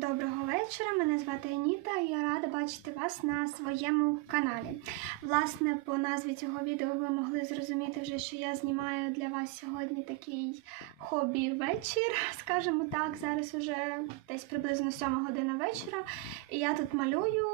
Доброго вечора, мене звати Аніта і я рада бачити вас на своєму каналі. Власне, по назві цього відео ви могли зрозуміти вже, що я знімаю для вас сьогодні такий хобі-вечір, скажімо так. Зараз уже десь приблизно 7 година вечора. І я тут малюю.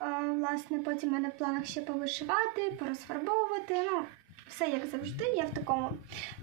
е, Власне, потім в мене в планах ще повишивати, порозфарбовувати. Ну, все як завжди. Я в такому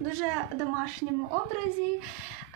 дуже домашньому образі.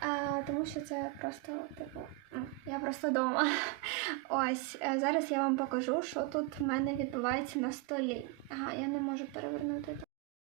Е, тому що це просто типу, ну, я просто вдома. Ось е, зараз я вам покажу, що тут в мене відбувається на столі. Ага, я не можу перевернути.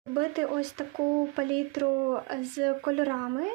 Робити ось таку палітру з кольорами.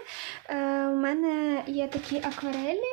Е, у мене є такі акварелі.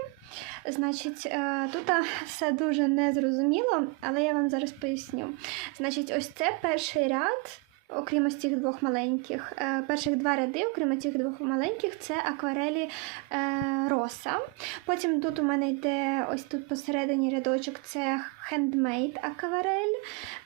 Значить, е, тут все дуже незрозуміло, але я вам зараз поясню. Значить, ось це перший ряд. Окрім ось цих двох маленьких, Е, перших два ряди, окрім цих двох маленьких, це акварелі е, роса. Потім тут у мене йде ось тут посередині рядочок, це хендмейд акварель,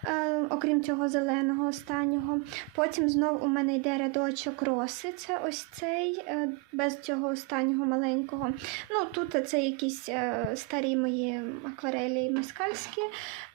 е, окрім цього зеленого останнього. Потім знов у мене йде рядочок роси, це ось цей, е, без цього останнього маленького. Ну, тут це якісь е, старі мої акварелі москальські.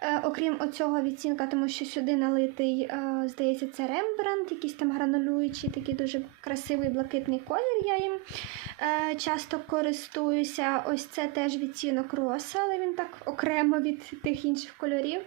Е, окрім оцього відцінка, тому що сюди налитий, е, здається, це рембрандт, якийсь там гранулюючий, такий дуже красивий блакитний колір. Я їм е, часто користуюся. Ось це теж відтінок роса, але він так окремо від тих інших кольорів.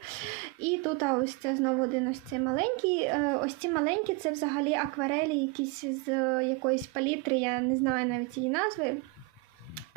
І тут а, ось це знову один ось цей маленький. Е, ось ці маленькі це взагалі акварелі, якісь з е, якоїсь палітри, я не знаю навіть її назви.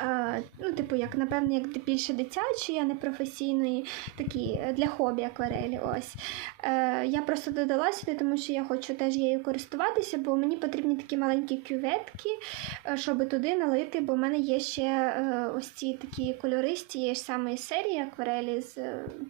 Е, ну, типу, як, напевно, як більше дитячі, а не професійної, такі е, для хобі акварелі. Ось. Е, я просто додала сюди, тому що я хочу теж її користуватися, бо мені потрібні такі маленькі кюветки, е, щоб туди налити, бо в мене є ще ось ці такі кольори з тієї ж самої серії акварелі з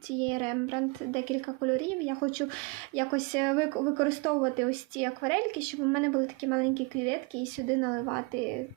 цієї Рембрандт, декілька кольорів. Я хочу якось використовувати ось ці акварельки, щоб у мене були такі маленькі кюветки і сюди наливати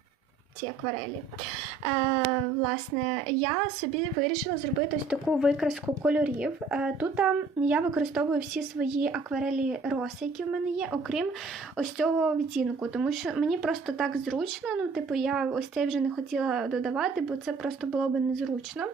ці акварелі. Е, власне, я собі вирішила зробити ось таку викраску кольорів. Е, тут я використовую всі свої акварелі роси, які в мене є, окрім ось цього відтінку, тому що мені просто так зручно. Ну, типу, я ось цей вже не хотіла додавати, бо це просто було би незручно.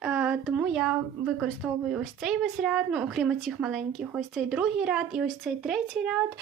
Е, тому я використовую ось цей весь ряд, ну, окрім цих маленьких, ось цей другий ряд і ось цей третій ряд.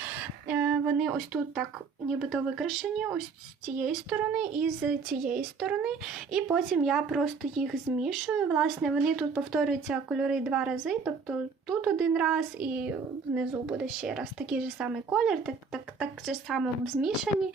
Е, вони ось тут так нібито викрашені, ось з цієї сторони і з цієї сторони. І потім я просто їх змішую. Власне, вони тут повторюються кольори два рази, тобто тут один раз і внизу буде ще раз такий же самий колір, так, так, так же само змішані.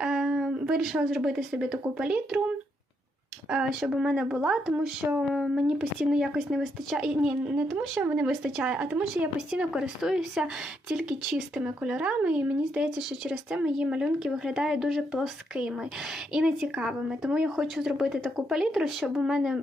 Е, вирішила зробити собі таку палітру. Е, Щоб у мене була, тому що мені постійно якось не вистачає. Ні, не тому, що не вистачає, а тому, що я постійно користуюся тільки чистими кольорами, і мені здається, що через це мої малюнки виглядають дуже плоскими і нецікавими. Тому я хочу зробити таку палітру, щоб у мене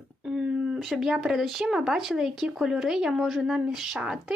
щоб я перед очима бачила, які кольори я можу намішати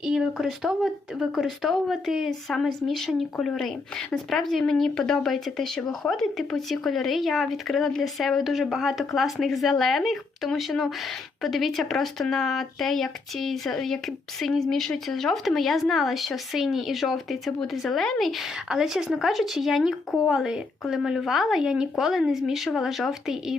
і використовувати, використовувати саме змішані кольори. Насправді мені подобається те, що виходить. Типу, ці кольори я відкрила для себе дуже багато класних зелених, тому що ну подивіться просто на те, як ці як сині змішуються з жовтими. Я знала, що синій і жовтий це буде зелений, але чесно кажучи, я ніколи, коли малювала, я ніколи не змішувала жовтий і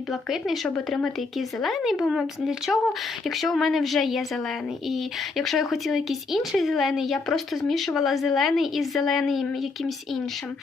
блакитний, щоб отримати якийсь зелений, бо для чого, якщо у мене вже є зелений. І якщо я хотіла якийсь інший зелений, я просто змішувала зелений із зеленим якимось іншим.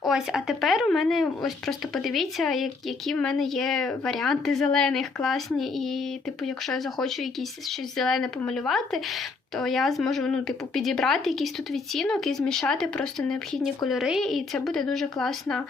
Ось, а тепер у мене ось просто подивіться, як- які в мене є варіанти зелених класні. І, типу, якщо я захочу якісь щось зелене помалювати, то я зможу ну, типу, підібрати якийсь тут відцінок і змішати просто необхідні кольори, і це буде дуже класна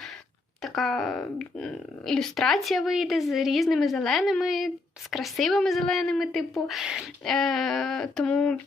така ілюстрація вийде з різними зеленими, з красивими зеленими, типу. Е, тому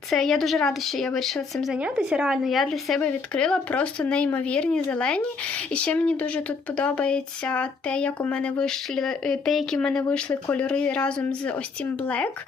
це я дуже рада, що я вирішила цим зайнятися. Реально, я для себе відкрила просто неймовірні зелені. І ще мені дуже тут подобається те, як у мене вийшли, е, те, які в мене вийшли кольори разом з ось цим Black.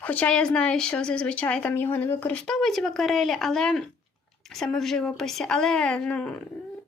Хоча я знаю, що зазвичай там його не використовують в акварелі, але саме в живописі. Але ну.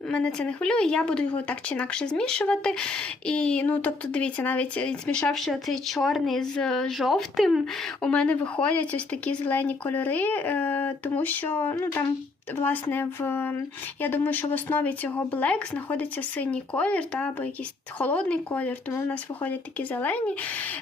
Мене це не хвилює, я буду його так чи інакше змішувати. І, ну, тобто, дивіться, навіть змішавши оцей чорний з жовтим, у мене виходять ось такі зелені кольори, е, тому що ну, там власне, в я думаю, що в основі цього Black знаходиться синій колір та або якийсь холодний колір, тому в нас виходять такі зелені.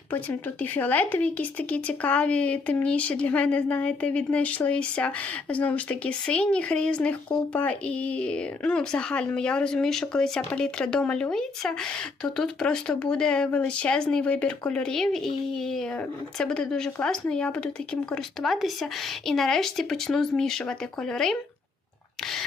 Потім тут і фіолетові, якісь такі цікаві, темніші для мене, знаєте, віднайшлися. Знову ж таки, синіх різних купа. І ну, в загальному я розумію, що коли ця палітра домалюється, то тут просто буде величезний вибір кольорів, і це буде дуже класно. Я буду таким користуватися. І нарешті почну змішувати кольори.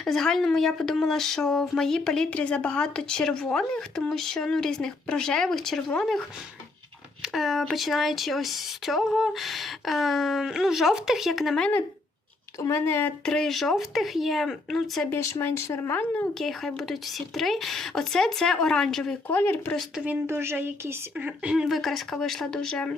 В загальному я подумала, що в моїй палітрі забагато червоних, тому що ну, різних рожевих, червоних. Е, починаючи ось з цього. Е, ну, жовтих, як на мене, у мене три жовтих є. Ну, це більш-менш нормально. Окей, хай будуть всі три. Оце це оранжевий колір, просто він дуже якийсь викраска вийшла дуже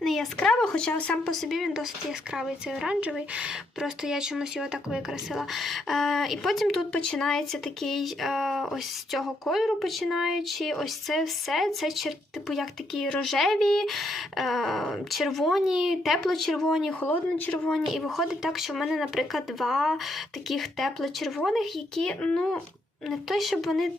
не яскрава, хоча сам по собі він досить яскравий, цей оранжевий. Просто я чомусь його так викрасила. Е, і потім тут починається такий е, ось з цього кольору починаючи, ось це все. Це чер, типу як такі рожеві, е, червоні, тепло-червоні, холодно-червоні. І виходить так, що в мене, наприклад, два таких тепло-червоних, які, ну, не те, щоб вони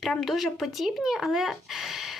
прям дуже подібні, але.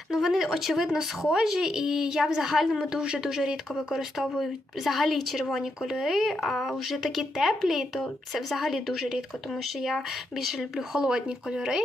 Ну, вони очевидно схожі, і я в загальному дуже-дуже рідко використовую взагалі червоні кольори, а вже такі теплі, то це взагалі дуже рідко, тому що я більше люблю холодні кольори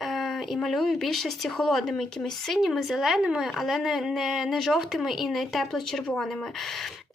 е, і малюю в більшості холодними, якимись синіми, зеленими, але не, не, не жовтими і не тепло-червоними.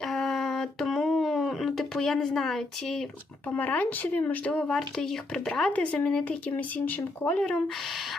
Е, тому, ну, типу, я не знаю, ці помаранчеві, можливо, варто їх прибрати, замінити якимось іншим кольором.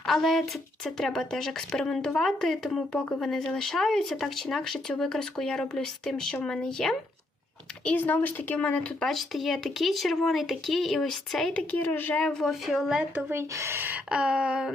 Але це це треба теж експериментувати, тому поки вони залишаються, так чи інакше цю викраску я роблю з тим, що в мене є. І знову ж таки, в мене тут, бачите, є такий червоний, такий, і ось цей такий рожево-фіолетовий. Е,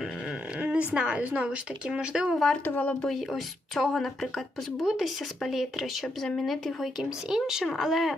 Не знаю, знову ж таки, можливо, варто було б ось цього, наприклад, позбутися з палітри, щоб замінити його якимось іншим, але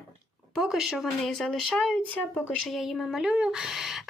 Поки що вони залишаються, поки що я їми малюю.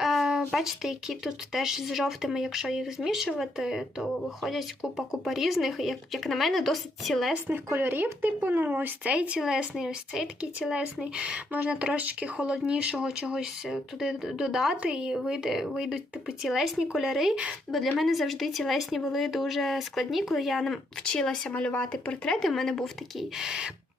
Е, Бачите, які тут теж з жовтими, якщо їх змішувати, то виходять купа-купа різних, як як на мене, досить цілесних кольорів. Типу, ну ось цей цілесний, ось цей такий цілесний. Можна трошечки холоднішого чогось туди додати, і вийде, вийдуть типу цілесні кольори. Бо для мене завжди цілесні були дуже складні, коли я вчилася малювати портрети. У мене був такий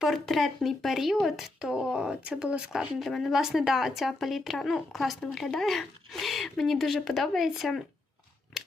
портретний період, то це було складно для мене. Власне, да, ця палітра ну, класно виглядає. Мені дуже подобається.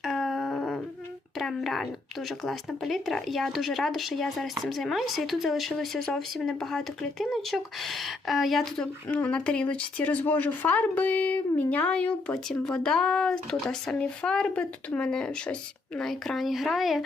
Е, Прям реально дуже класна палітра. Я дуже рада, що я зараз цим займаюся. І тут залишилося зовсім небагато клітиночок. Е, Я тут ну, на тарілочці розвожу фарби, міняю, потім вода, тут самі фарби, тут у мене щось на екрані грає,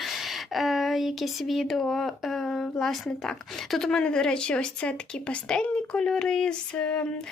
е, якесь відео. Е, Власне, так. Тут у мене, до речі, ось це такі пастельні кольори з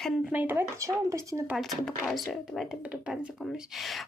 хендмейд. Давайте чого вам постійно пальцем показую. Давайте буду пензиком.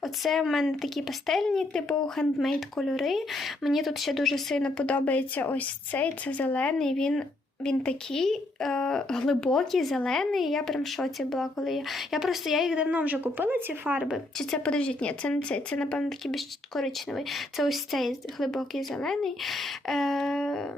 Оце у мене такі пастельні, типу хендмейд кольори. Мені тут ще дуже сильно подобається ось цей, це зелений. Він він такий е, глибокий, зелений. Я прям в шоці була, коли я. Я просто я їх давно вже купила, ці фарби. Чи це подождіть? Ні, це не цей, це, напевно, такий більш коричневий. Це ось цей глибокий зелений. Е,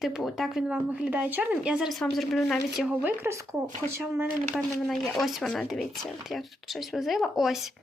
Типу, так він вам виглядає чорним. Я зараз вам зроблю навіть його викраску, хоча в мене, напевно, вона є. Ось вона, дивіться, от я тут щось возила. Ось.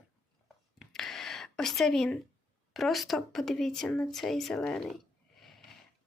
Ось це він. Просто подивіться на цей зелений.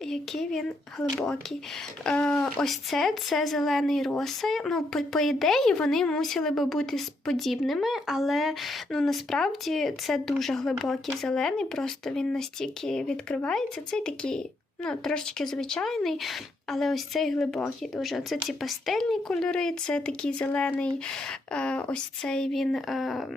Який він глибокий. Е, Ось це це зелений роси. Ну, по, по ідеї, вони мусили би бути подібними, але ну, насправді це дуже глибокий зелений, просто він настільки відкривається. Цей такий, ну, трошечки звичайний, але ось цей глибокий дуже. Це ці пастельні кольори, це такий зелений, е, ось цей він. Е,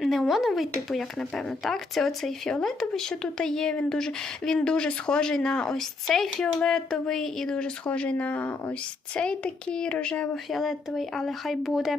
неоновий, типу, як напевно, так? Це оцей фіолетовий, що тут є. Він дуже він дуже схожий на ось цей фіолетовий і дуже схожий на ось цей такий рожево-фіолетовий, але хай буде.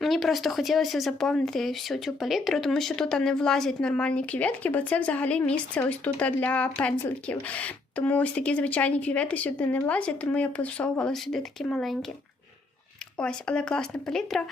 Мені просто хотілося заповнити всю цю палітру, тому що тут не влазять нормальні кюветки, бо це взагалі місце ось тут для пензликів. Тому ось такі звичайні кювети сюди не влазять, тому я посовувала сюди такі маленькі. Ось, але класна палітра.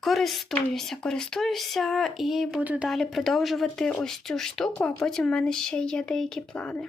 Користуюся, користуюся і буду далі продовжувати ось цю штуку, а потім в мене ще є деякі плани.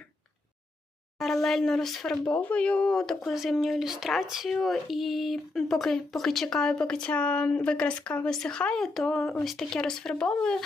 паралельно розфарбовую таку зимню ілюстрацію, і поки, поки чекаю, поки ця викраска висихає, то ось таке розфарбовую.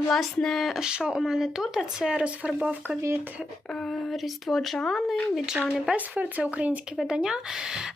Власне, що у мене тут? Це розфарбовка від е, Різдво Джоани, від Джоани Бесфор, це українське видання.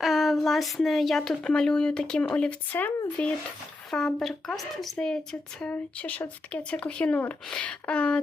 Е, власне, я тут малюю таким олівцем від Faber-Castell, здається, це чи що це таке? Це Кохінур.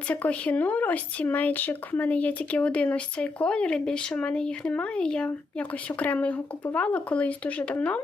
Це Кохінур, ось ці Magic. В мене є тільки один ось цей колір, і більше в мене їх немає. Я якось окремо його купувала колись дуже давно.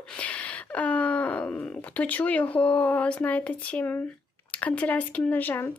Точу його, знаєте, цим канцелярським ножем.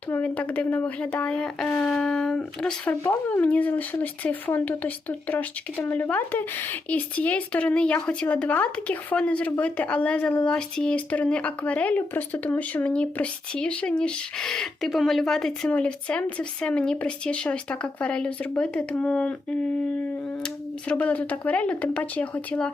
Тому він так дивно виглядає. Е, розфарбовую, мені залишилось цей фон тут ось тут трошечки домалювати. І з цієї сторони я хотіла два таких фони зробити, але залила з цієї сторони акварелю, просто тому що мені простіше, ніж типу малювати цим олівцем. Це все мені простіше ось так акварелю зробити. Тому м- зробила тут акварелю, тим паче я хотіла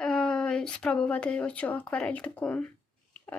е, спробувати оцю акварель таку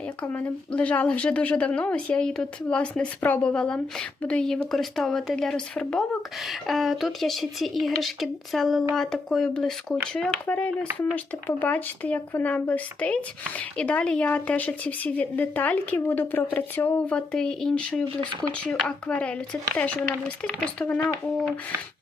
яка в мене лежала вже дуже давно. Ось я її тут, власне, спробувала. Буду її використовувати для розфарбовок. Е, Тут я ще ці іграшки залила такою блискучою акварелью. Ось ви можете побачити, як вона блистить. І далі я теж ці всі детальки буду пропрацьовувати іншою блискучою акварелью. Це теж вона блистить, просто вона у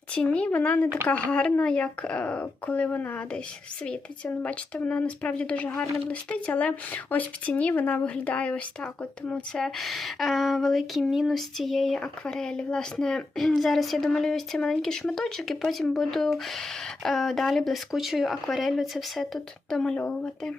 тіні вона не така гарна, як е, коли вона десь світиться. Ну, бачите, вона насправді дуже гарно блистить, але ось в тіні вона виглядає ось так. От, тому це е, великий мінус цієї акварелі. Власне, зараз я домалюю цей маленький шматочок і потім буду е, далі блискучою акварелью це все тут домальовувати.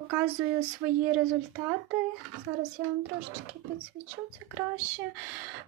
Показую свої результати. Зараз я вам трошечки підсвічу це краще.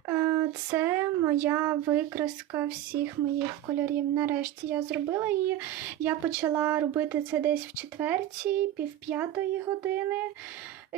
Е, Це моя викраска всіх моїх кольорів. Нарешті я зробила її. Я почала робити це десь в четвертій, півп'ятої години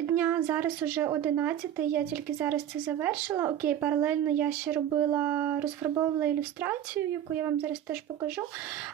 дня. Зараз уже 11, я тільки зараз це завершила. Окей, паралельно я ще робила, розфарбовувала ілюстрацію, яку я вам зараз теж покажу.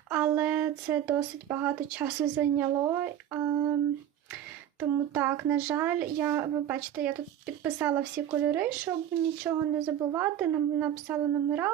Але це досить багато часу зайняло. Тому так, на жаль, я, ви бачите, я тут підписала всі кольори, щоб нічого не забувати, написала номера,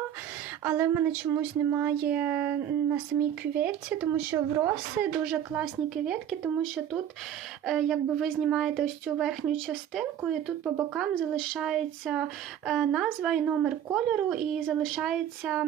але в мене чомусь немає на самій кюветці, тому що в роси дуже класні кюветки, тому що тут, е, якби ви знімаєте ось цю верхню частинку, і тут по бокам залишається е, назва і номер кольору, і залишається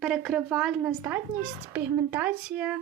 перекривальна здатність, пігментація,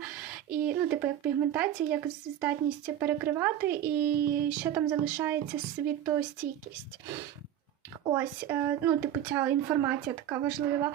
і, ну, типу, як пігментація, як здатність перекривати і ще там залишається світостійкість. Ось, е, ну, типу, ця інформація така важлива.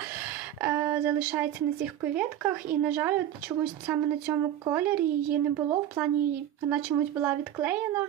Е, залишається на цих куветках, і, на жаль, чомусь саме на цьому кольорі її не було. В плані вона чомусь була відклеєна.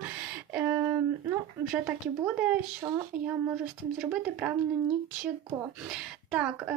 Е, ну, вже так і буде, що я можу з цим зробити, правильно, нічого. Так,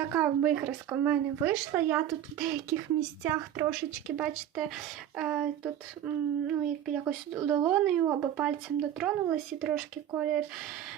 така викраска в мене вийшла. Я тут в деяких місцях трошечки, бачите, е, тут ну, якось долонею або пальцем дотронулась і трошки колір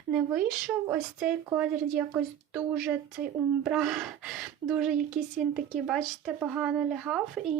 не вийшов. Ось цей колір якось дуже цей умбра, дуже якийсь він такий, бачите, погано лягав. І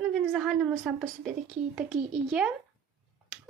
ну, він в загальному сам по собі такий, такий і є.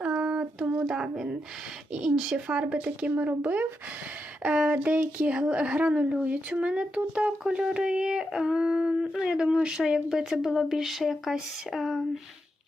Е, тому да, він і інші фарби такими робив. Е, Деякі гранулюють у мене тут кольори. Е, Ну, я думаю, що якби це було більше якась е,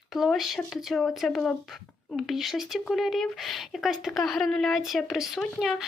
площа, то це було б у більшості кольорів якась така грануляція присутня.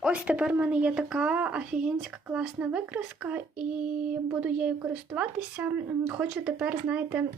Ось тепер в мене є така офігенська класна викраска, і буду нею користуватися. Хочу тепер, знаєте,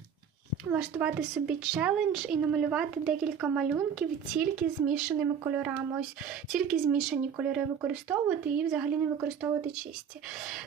влаштувати собі челендж і намалювати декілька малюнків тільки змішаними кольорами. Ось тільки змішані кольори використовувати і взагалі не використовувати чисті.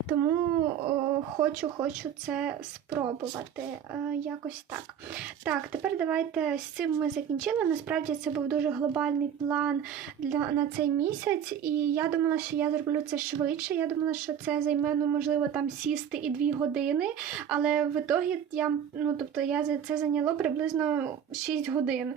Тому о, хочу, хочу це спробувати. Е, якось так. Так, тепер давайте з цим ми закінчили. Насправді це був дуже глобальний план для, на цей місяць, і я думала, що я зроблю це швидше. Я думала, що це займе, ну, можливо, там сісти і дві години. Але в ітогі я, ну, тобто я за це зайняло приблизно 6 годин.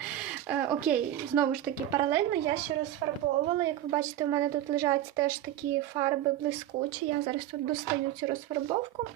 Е, окей, знову ж таки, паралельно я ще розфарбовувала. Як ви бачите, у мене тут лежать теж такі фарби блискучі. Я зараз тут достаю цю розфарбовку.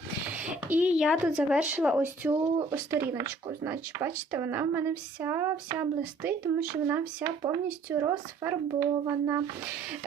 І я тут завершила ось цю сторіночку. Значить, бачите, вона в мене вся вся блистить, тому що вона вся повністю розфарбована.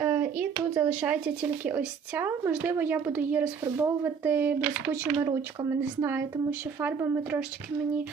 Е, і тут залишається тільки ось ця. Можливо, я буду її розфарбовувати блискучими ручками, не знаю, тому що фарбами трошечки мені.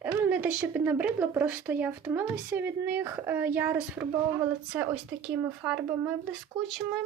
Е, Ну, не те, що піднабридло, просто я втомилася від них. Е, Я розфарбовувала це ось такими фарбами блискучими.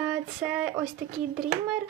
Е, Це ось такий Dreamer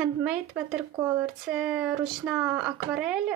Handmade Watercolor. Це ручна акварель,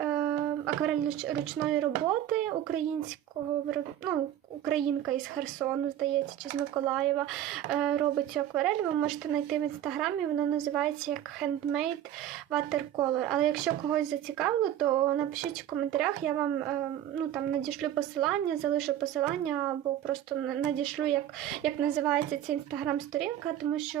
акварель ручної роботи українського вироб- ну, українка із Херсону, здається, чи з Миколаєва е, робить цю акварель. Ви можете знайти в інстаграмі, вона називається як Handmade Watercolor. Але якщо когось зацікавило, то напишіть в коментарях, я вам е, ну, там, надішлю посилання, залишу посилання або просто надішлю, як як називається ця інстаграм-сторінка, тому що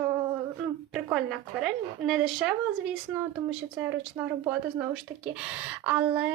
ну, прикольна акварель, не дешева, звісно, тому що це ручна робота знову ж таки, але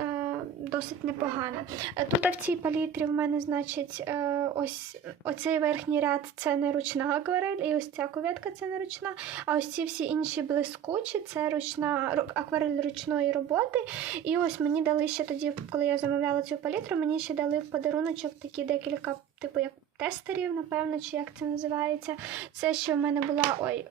е, досить непогана. Е, Тут в цій палітрі в мене, значить, е, ось оцей верхній ряд це не ручна акварель, і ось ця кув'ятка це не ручна, а ось ці всі інші блискучі це ручна акварель ручної роботи. І ось мені дали ще тоді, коли я замовляла цю палітру, мені ще дали в подаруночок такі декілька, типу як тестерів, напевно, чи як це називається. Це ще в мене була ой,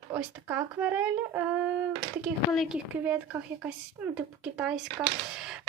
ось така акварель е, в таких великих кюветках, якась, ну, типу китайська.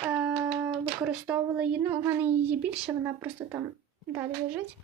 Е, використовувала її. Ну, у мене її більше, вона просто там далі лежить.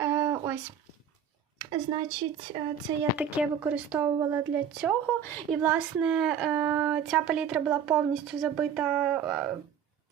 Е, ось. Значить, е, це я таке використовувала для цього. І, власне, е, ця палітра була повністю забита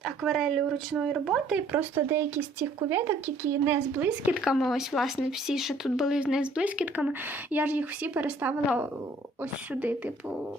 акварелью ручної роботи. І просто деякі з цих куветок, які не з блискітками, ось, власне, всі, що тут були не з блискітками, я ж їх всі переставила ось сюди. Типу,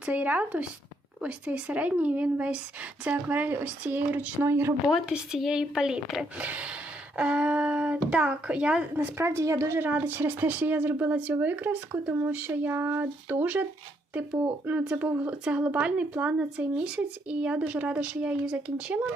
цей ряд, ось. Ось цей середній, він весь це акварель ось цієї ручної роботи, з цієї палітри. Е, так, я насправді я дуже рада через те, що я зробила цю викраску, тому що я дуже, типу, ну це був це глобальний план на цей місяць, і я дуже рада, що я її закінчила.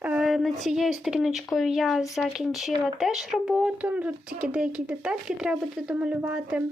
Е, над цією сторіночкою я закінчила теж роботу. Тут тільки деякі детальки треба буде домалювати.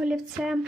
Олівцем.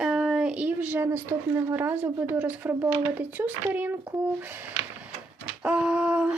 Е, і вже наступного разу буду розфарбовувати цю сторінку. А,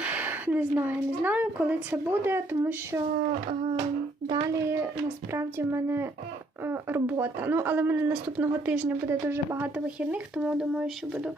не знаю, не знаю, коли це буде, тому що е, далі насправді в мене е, робота. Ну, але в мене наступного тижня буде дуже багато вихідних, тому думаю, що буду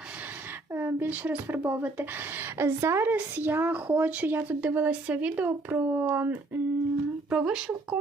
е, більше розфарбовувати. Зараз я хочу, я тут дивилася відео про, про вишивку.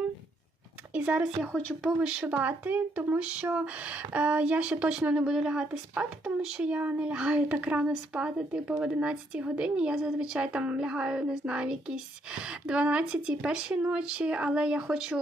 І зараз я хочу повишивати, тому що е, я ще точно не буду лягати спати, тому що я не лягаю так рано спати, типу в 11 годині. Я зазвичай там лягаю, не знаю, в якісь 12 першій ночі, але я хочу,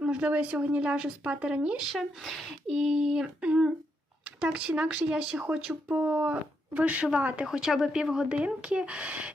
можливо, я сьогодні ляжу спати раніше. І так чи інакше я ще хочу по. Вишивати хоча б півгодинки,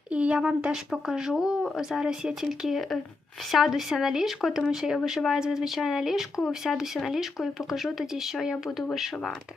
і я вам теж покажу. Зараз я тільки е, всядуся на ліжко, тому що я вишиваю зазвичай на ліжку, всядуся на ліжко і покажу тоді, що я буду вишивати.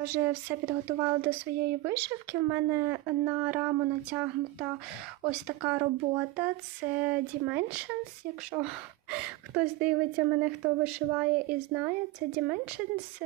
Я вже все підготувала до своєї вишивки. У мене на раму натягнута ось така робота. Це Dimensions, якщо хтось дивиться мене, хто вишиває і знає, це Dimensions.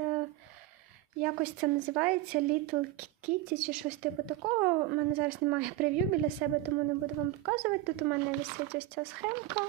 Якось це називається Little Kitty чи щось типу такого. У мене зараз немає прев'ю біля себе, тому не буду вам показувати. Тут у мене висить ось ця схемка.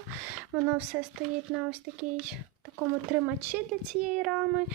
Воно все стоїть на ось такій такому тримачі для цієї рами.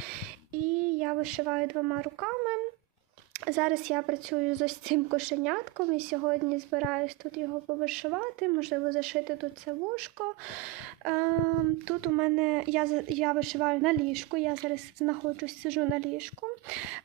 І я вишиваю двома руками. Зараз я працюю з ось цим кошенятком і сьогодні збираюсь тут його повишивати, можливо, зашити тут це вушко. Ем, Тут у мене я, я вишиваю на ліжку, я зараз знаходжусь, сижу на ліжку.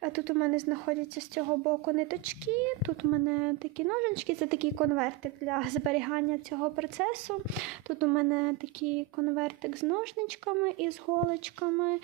Е, Тут у мене знаходяться з цього боку ниточки, тут у мене такі ножички, це такий конвертик для зберігання цього процесу. Тут у мене такий конвертик з ножничками і з голочками.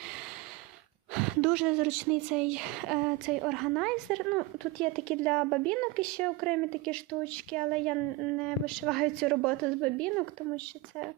Дуже зручний цей, е, цей органайзер. Ну, тут є такі для бабінок ще окремі такі штучки, але я не вишиваю цю роботу з бабінок, тому що це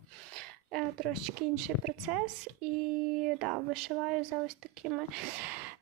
е, трошечки інший процес. І да, вишиваю за ось такими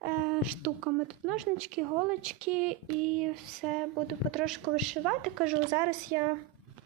е, штуками. Тут ножнички, голочки і все буду потрошку вишивати. Кажу, зараз я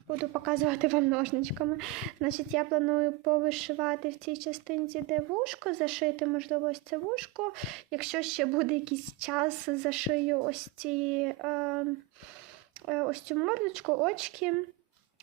буду показувати вам ножничками. Значить, я планую повишивати в цій частинці, де вушко, зашити, можливо, ось це вушко. Якщо ще буде якийсь час, зашию ось ці е, е, ось цю мордочку, очки.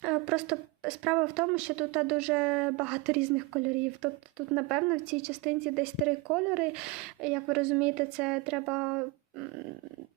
Е, Просто справа в тому, що тут дуже багато різних кольорів. Тобто тут, напевно, в цій частинці десь три кольори. Як ви розумієте, це треба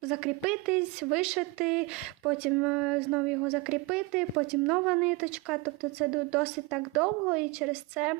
закріпитись, вишити, потім е, знову його закріпити, потім нова ниточка. Тобто це досить так довго, і через це,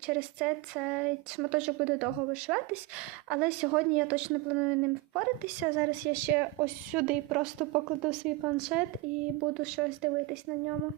через це цей шматочок буде довго вишиватись. Але сьогодні я точно планую ним впоратися. Зараз я ще ось сюди просто покладу свій планшет і буду щось дивитись на ньому.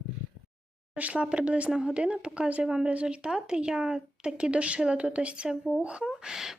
Пройшла приблизно година, показую вам результати. Я таки дошила тут ось це вухо.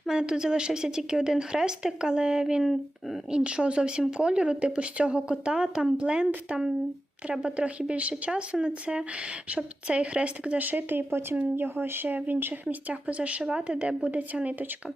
У мене тут залишився тільки один хрестик, але він іншого зовсім кольору, типу з цього кота, там бленд, там треба трохи більше часу на це, щоб цей хрестик зашити і потім його ще в інших місцях позашивати, де буде ця ниточка.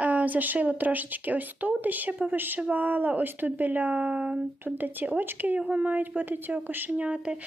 Е, Зашила трошечки ось тут ще повишивала, ось тут біля тут, де ці очки його мають бути цього кошеняти.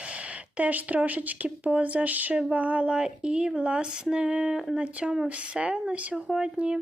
Теж трошечки позашивала. І, власне, на цьому все на сьогодні.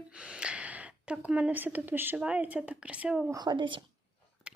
Так, у мене все тут вишивається, так красиво виходить.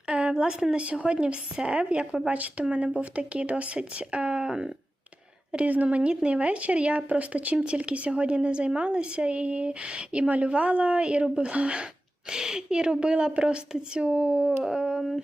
Е, власне, на сьогодні все. Як ви бачите, у мене був такий досить е, різноманітний вечір. Я просто чим тільки сьогодні не займалася, і, і малювала, і робила, і робила просто цю. Е,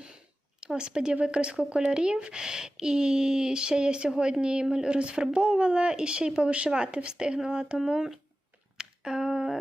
Господі, викраску кольорів, і ще я сьогодні розфарбовувала, і ще й повишивати встигнула. Тому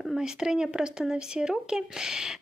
майстриня просто на всі руки.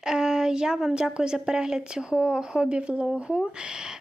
Е, я вам дякую за перегляд цього хобі-влогу.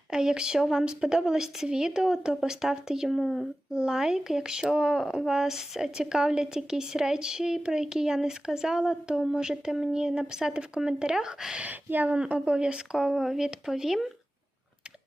Е, якщо вам сподобалось це відео, то поставте йому лайк. Якщо вас цікавлять якісь речі, про які я не сказала, то можете мені написати в коментарях. Я вам обов'язково відповім.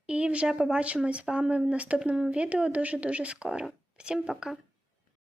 І вже побачимось з вами в наступному відео дуже-дуже скоро. Всім пока!